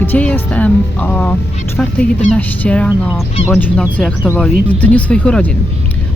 Gdzie jestem o 4.11 rano, bądź w nocy, jak to woli, w dniu swoich urodzin.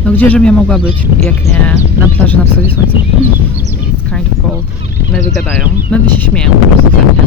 No gdzieżem ja mogła być, jak nie na plaży na wschodzie słońca? It's kind of cold. Mewy gadają. Mewy się śmieją po prostu ze mnie.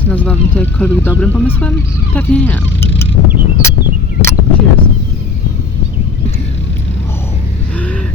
Czy nazwałabym to jakkolwiek dobrym pomysłem? Pewnie nie. Cheers.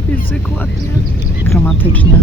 Jest ładnie. Romantycznie.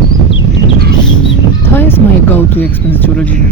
To jest moje go-to, jak spędzić urodziny.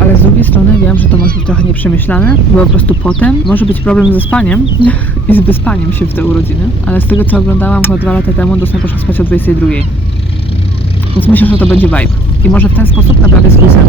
Ale z drugiej strony wiem, że to może być trochę nieprzemyślane, bo po prostu potem może być problem ze spaniem i z wyspaniem się w te urodziny. Ale z tego, co oglądałam chyba dwa lata temu, dosłownie poszłam spać o 22. Więc myślę, że to będzie vibe. I może w ten sposób naprawię swój sen.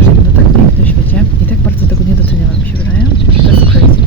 Żyjemy na tak pięknym świecie i tak bardzo tego nie doceniamy, mi się wydaje, że to jest crazy.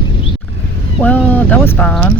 Was fun.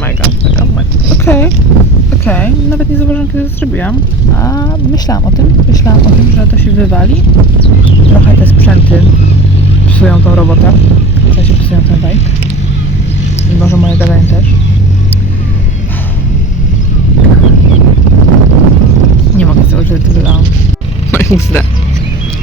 Mega, mega, mega. Okej, okej. Nawet nie zauważyłam, kiedy to zrobiłam. A myślałam o tym, myślałam o tym, że to się wywali. Trochę te sprzęty psują tą robotę. W sensie psują ten vibe. I może moje gadanie też. Nie mogę założyć, że to wylałam. No i źle.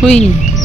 Ui.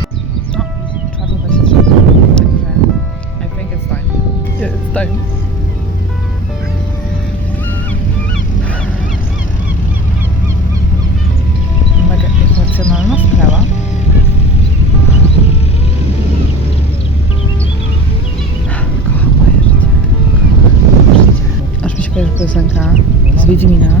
Z Wiedźmina,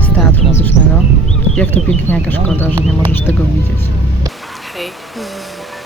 z teatru muzycznego. Jak to pięknie, jaka szkoda, że nie możesz tego widzieć. Hej.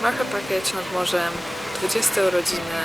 Marka Package nad morzem, 20 urodziny.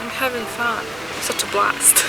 I'm having fun. Such a blast.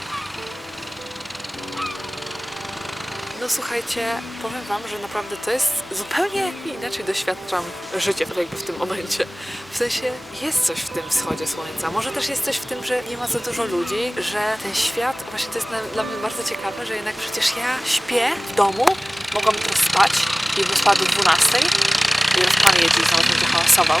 Słuchajcie, powiem wam, że naprawdę to jest zupełnie inaczej doświadczam życia jakby w tym momencie. W sensie jest coś w tym wschodzie słońca. Może też jest coś w tym, że nie ma za dużo ludzi, że ten świat, właśnie to jest dla mnie bardzo ciekawe, że jednak przecież ja śpię w domu, mogłam teraz spać i bym do 12 i teraz pan jedzie i znowu będzie hałasował.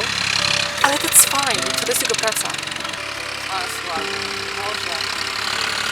Ale jest fajne, to jest jego praca. Ale słuchaj, Boże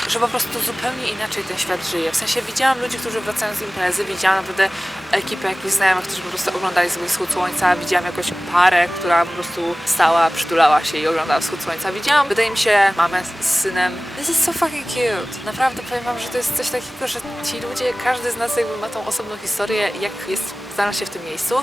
że po prostu zupełnie inaczej ten świat żyje. W sensie widziałam ludzi, którzy wracają z imprezy, widziałam naprawdę ekipę jakichś znajomych, którzy po prostu oglądali sobie wschód słońca, widziałam jakąś parę, która po prostu stała, przytulała się i oglądała wschód słońca. Widziałam, wydaje mi się, mamę z synem. This is so fucking cute. Naprawdę powiem wam, że to jest coś takiego, że ci ludzie, każdy z nas jakby ma tą osobną historię, jak jest, znalazł się w tym miejscu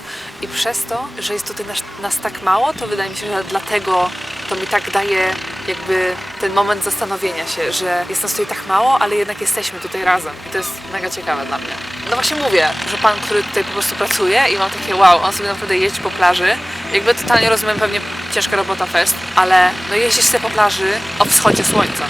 i przez to, że jest tutaj nas, nas tak mało, to wydaje mi się, że dlatego to mi tak daje jakby ten moment zastanowienia się, że jest nas tutaj tak mało, ale jednak jesteśmy tutaj razem. I to jest mega ciekawe dla mnie. No właśnie mówię, że pan, który tutaj po prostu pracuje i mam takie wow, on sobie naprawdę jeździ po plaży. Jakby totalnie rozumiem pewnie ciężka robota fest, ale no jeździsz sobie po plaży o wschodzie słońca.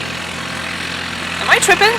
Am I tripping?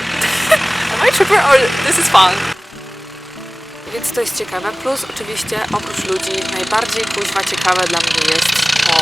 Am I tripping or this is fun? Więc to jest ciekawe. Plus oczywiście oprócz ludzi najbardziej kuźwa ciekawe dla mnie jest to,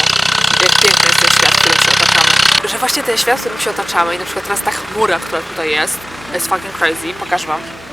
jak piękny jest ten świat, którym się otaczamy. Że właśnie ten świat, którym się otaczamy i na przykład teraz ta chmura, która tutaj jest, jest fucking crazy. Pokażę wam.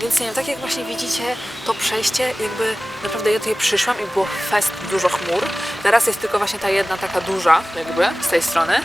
Więc nie wiem, tak jak właśnie widzicie, to przejście jakby naprawdę ja tutaj przyszłam i było fest dużo chmur. Teraz jest tylko właśnie ta jedna taka duża jakby z tej strony.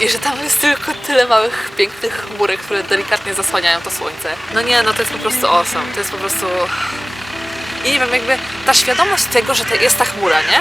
I że tam jest tylko tyle małych, pięknych chmurek, które delikatnie zasłaniają to słońce. No nie, no to jest po prostu awesome. To jest po prostu... I nie wiem, jakby ta świadomość tego, że to jest ta chmura, nie?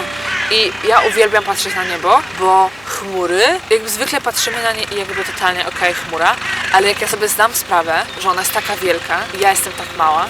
I ja uwielbiam patrzeć na niebo, bo chmury, jakby zwykle patrzymy na nie i jakby totalnie okej, chmura, ale jak ja sobie zdam sprawę, że ona jest taka wielka ja jestem tak mała,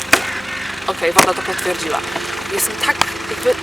okej, woda to potwierdziła. Jestem tak jakby...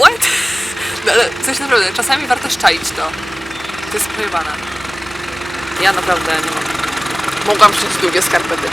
What? No ale coś naprawdę, czasami warto szczaić to. To jest pojebane. Ja naprawdę nie. Mogłam przyjąć długie skarpety.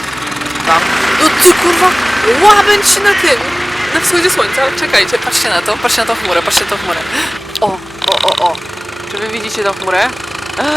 No co kurwa? Łabędź na tym! Na wschodzie słońca. Czekajcie, patrzcie na to, patrzcie na tą chmurę, patrzcie na tą chmurę. O, o, o, o. Czy wy widzicie tą chmurę? Eee.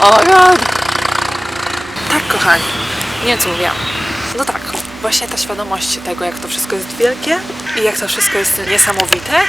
Oh god! Tak, kochani. Nie wiem, co mówiłam. No tak, właśnie ta świadomość tego, jak to wszystko jest wielkie i jak to wszystko jest niesamowite,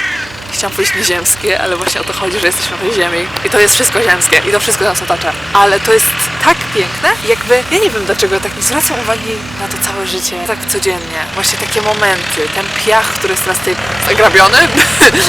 chciałam powiedzieć nieziemskie, ale właśnie o to chodzi, że jesteśmy tej ziemi i to jest wszystko ziemskie i to wszystko nas otacza. Ale to jest tak piękne, jakby, ja nie wiem dlaczego tak nie zwracam uwagi na to całe życie, tak codziennie. Właśnie takie momenty, ten piach, który jest teraz tutaj zagrabiony,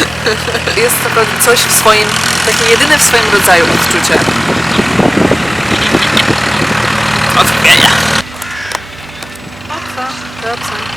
jest naprawdę coś w swoim, takie jedyne w swoim rodzaju odczucie. Odmienia. Opa, dobrze.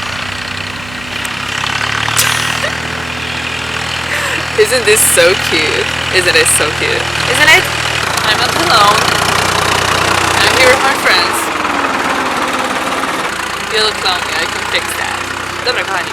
Isn't this so cute? Isn't it so cute? Isn't it? I'm not alone. I'm here with my friends. You look lonely, I can fix that. Dobra, kochani.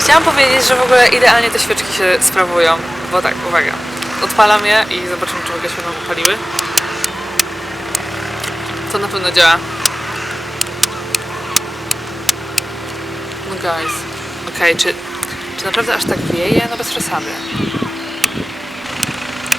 Chciałam powiedzieć, że w ogóle idealnie te świeczki się sprawują, bo tak, uwaga. Odpalam je i zobaczymy, czy w ogóle się nam upaliły. To na pewno działa. No guys. Okej, czy, czy naprawdę aż tak wieje? No bez przesady.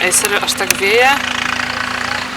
Ej, serio, aż tak wieje?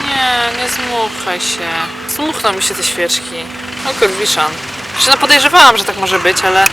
Nie, nie zmuchaj się. Zmuchną mi się te świeczki. O kurwiszan. Znaczy, no podejrzewałam, że tak może być, ale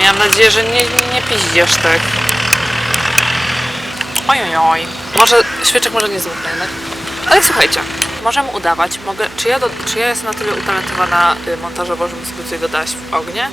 miałam nadzieję, że nie, nie piździesz tak. Oj, oj, oj. Może świeczek może nie zmuchnę jednak. Ale słuchajcie, możemy udawać. Mogę, czy, ja do, czy ja jestem na tyle utalentowana y, montażowo, żebym sobie tutaj dodać w ognie?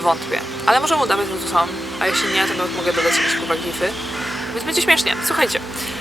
Wątpię. Ale możemy udawać, że tu są. A jeśli nie, to nawet mogę dodać jakieś chyba gify. Więc będzie śmiesznie. Słuchajcie,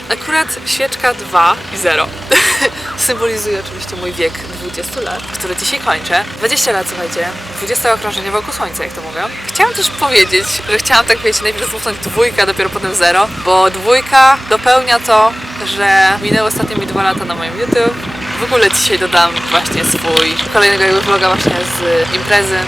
akurat świeczka 2 i 0 symbolizuje oczywiście mój wiek 20 lat, który dzisiaj kończę. 20 lat, słuchajcie, 20 okrążenie wokół słońca, jak to mówią. Chciałam też powiedzieć, że chciałam tak, wiecie, najpierw zmuchnąć dwójka, dopiero potem 0, bo dwójka dopełnia to, że minęły ostatnie mi dwa lata na moim YouTube. W ogóle dzisiaj dodam właśnie swój kolejnego jakby vloga właśnie z imprezy.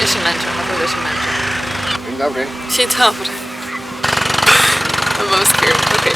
Ja się męczę, naprawdę się męczę. Dzień dobry. Dzień dobry. Mam scared. okej.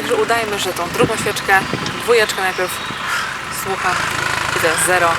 Także udajmy, że tą drugą świeczkę, dwójeczkę najpierw słucham i teraz zero.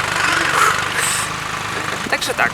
Także tak.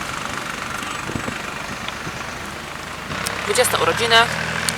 20 urodziny.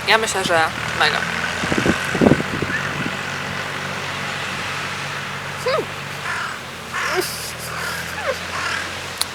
Ja myślę, że mega.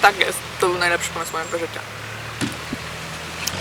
Tak jest. To był najlepszy pomysł mojego życia.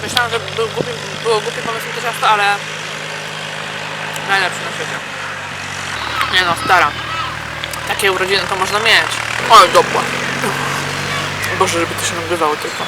Myślałam, że był głupi, było głupie pomysł to ciasto, ale najlepszy na świecie. Nie no, stara. Takie urodziny to można mieć. Oj, dobra. Boże, żeby to się nagrywało tylko.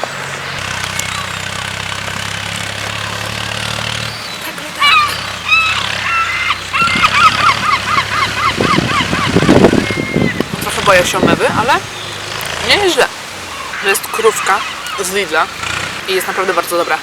Trochę boję się mewy, ale nie jest źle. To jest krówka z Lidla i jest naprawdę bardzo dobra.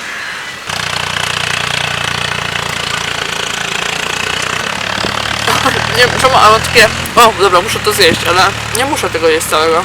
Nie, czemu, ale takie, o dobra, muszę to zjeść, ale nie muszę tego jeść całego.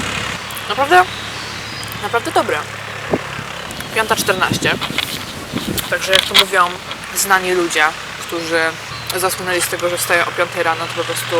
Naprawdę, naprawdę dobre. 5.14. Także jak to mówią znani ludzie, którzy zasłynęli z tego, że wstają o 5 rano, to po prostu,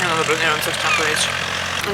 nie no dobra, nie wiem co chciałam powiedzieć.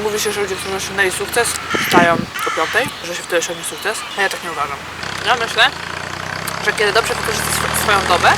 Mówi się, że ludzie, którzy osiągnęli sukces, wstają o 5, że się wtedy osiągnie sukces, a ja tak nie uważam. Ja myślę, że kiedy dobrze wykorzystasz sw- swoją dobę,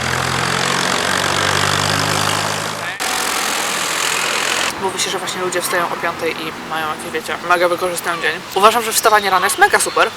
mówi się, że właśnie ludzie wstają o 5 i mają jakieś, wiecie, mega wykorzystają dzień. Uważam, że wstawanie rano jest mega super,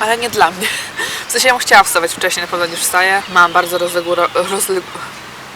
ale nie dla mnie. W sensie ja bym chciała wstawać wcześniej, na pewno niż wstaję. Mam bardzo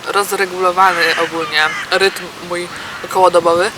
rozregulowany ogólnie rytm mój okołodobowy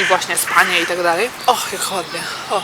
i właśnie spanie i tak dalej. Och, jak chłodnie. Och.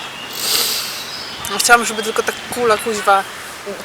No, chciałam, żeby tylko ta kula kuźwa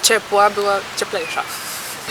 ciepła była cieplejsza.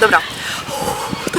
Dobra.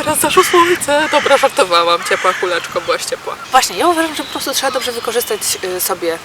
Teraz zaszło słońce. Dobra, żartowałam. Ciepła kuleczko, byłaś ciepła. Właśnie, ja uważam, że po prostu trzeba dobrze wykorzystać y, sobie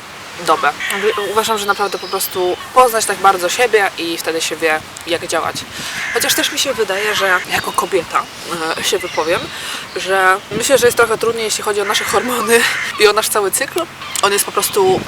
dobę. Jakby Uważam, że naprawdę po prostu poznać tak bardzo siebie i wtedy się wie, jak działać. Chociaż też mi się wydaje, że jako kobieta e, się wypowiem, że myślę, że jest trochę trudniej, jeśli chodzi o nasze hormony i o nasz cały cykl. On jest po prostu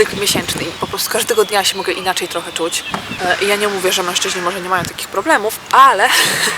cykl miesięczny i po prostu każdego dnia się mogę inaczej trochę czuć. E, I ja nie mówię, że mężczyźni może nie mają takich problemów, ale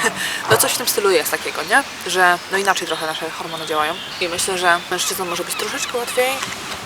no coś w tym stylu jest takiego, nie? Że no inaczej trochę nasze hormony działają. I myślę, że mężczyznom może być troszeczkę łatwiej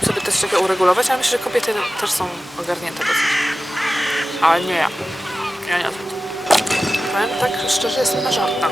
sobie coś takiego uregulować, ale myślę, że kobiety też są ogarnięte dosyć. Ale nie ja. Ja nie Powiem tak szczerze, jestem na żarta.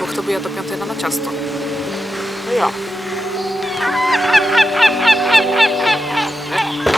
Bo kto by jadł do piątej rano ciasto? No ja.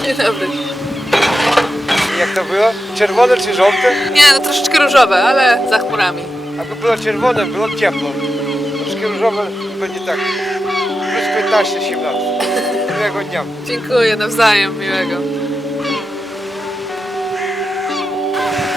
Dzień dobry. Jak to było? Czerwone czy żółte? Nie, no troszeczkę różowe, ale za chmurami. Jakby było czerwone, było ciepło. Troszkę różowe będzie tak. Plus 15-17. Miłego dnia. Dziękuję, nawzajem, miłego.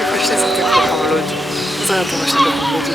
Właśnie za to kocham ludzi. Za to właśnie kocham ludzi.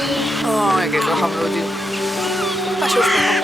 O, jak ja kocham ludzi. A się uśmiecham.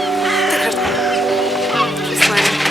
Tak każdy. W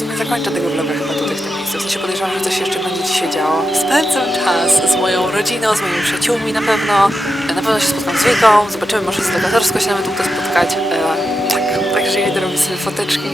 sumie zakończę tego vloga chyba tutaj w tym miejscu. W sensie podejrzewam, że coś jeszcze będzie dzisiaj działo. Spędzam czas z moją rodziną, z moimi przyjaciółmi na pewno. Na pewno się spotkam z Wiką. Zobaczymy, może z lokatorsko się nawet uda spotkać. E, tak, także ja idę robić sobie foteczki.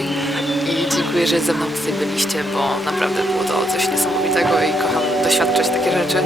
I dziękuję, że ze mną tutaj byliście, bo naprawdę było to coś niesamowitego i kocham doświadczać takie rzeczy.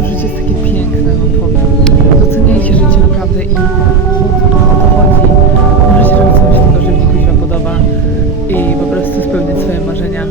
Jezu, życie jest takie piękne, no powiem. Doceniajcie życie naprawdę i o to chodzi. Możecie robić coś tego, że mi się podoba i po prostu spełniać swoje marzenia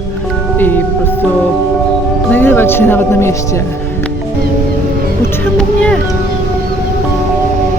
i po prostu nagrywać się nawet na mieście. Bo czemu nie?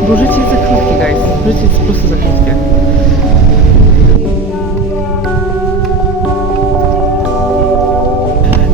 Bo życie jest za krótkie, guys. Życie jest po prostu za krótkie.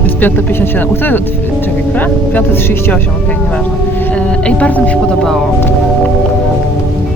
Jest 5.57. U którego? Czekaj, która? 5.38, okej, nieważne. E, Ej, bardzo mi się podobało.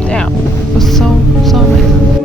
Damn. It was so, so amazing.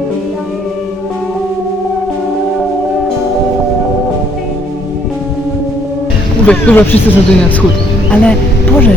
Mówię, dobra, wszyscy zrobili na wschód. Ale, Boże,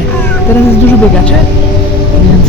teraz jest dużo biegaczy, więc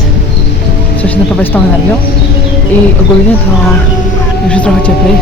trzeba się napawać tą energią. I ogólnie to już jest trochę cieplej.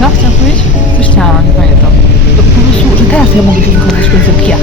Co chciałam powiedzieć? Coś chciałam, nie pamiętam. No, po prostu, że teraz ja mogę się zachować jak ja.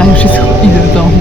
A już jest idę do domu.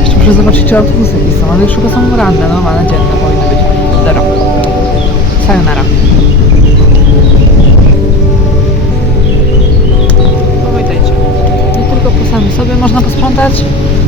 Jeszcze muszę zobaczyć, czy autobusy są, ale już chyba są ranne, normalne, dzienne powinny być. Zero. Sayonara. Pamiętajcie, nie tylko po samym sobie można posprzątać,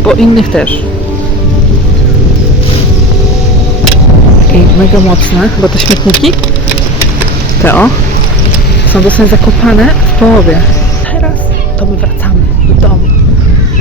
po innych też. Takie mega mocne, bo te śmietniki te o, są dosłownie zakopane w połowie. Teraz to my wracamy do domu.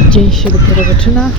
Dzień się dopiero zaczyna.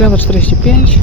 5.45.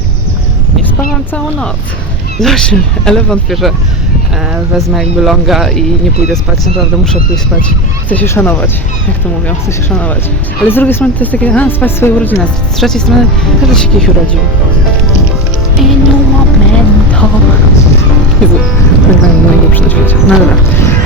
Nie spałam całą noc. Zobaczymy, ale wątpię, że e, wezmę jakby longa i nie pójdę spać. Naprawdę muszę pójść spać. Chcę się szanować, jak to mówią, chcę się szanować. Ale z drugiej strony to jest takie, a, spać swoją urodzinę. Z trzeciej strony każdy się kiedyś urodził. In momento. Jezu, tak na mnie nie przy na świecie. No dobra,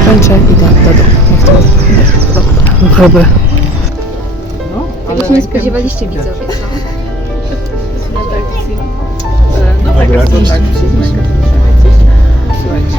kończę, idę do domu. Niech to idę do groby. No, Tego się nie spodziewaliście widzowie, co? No mega tak. Słuchajcie,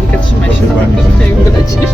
Wika trzymaj się na mnie, jak wylecisz.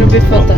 Robię fotę.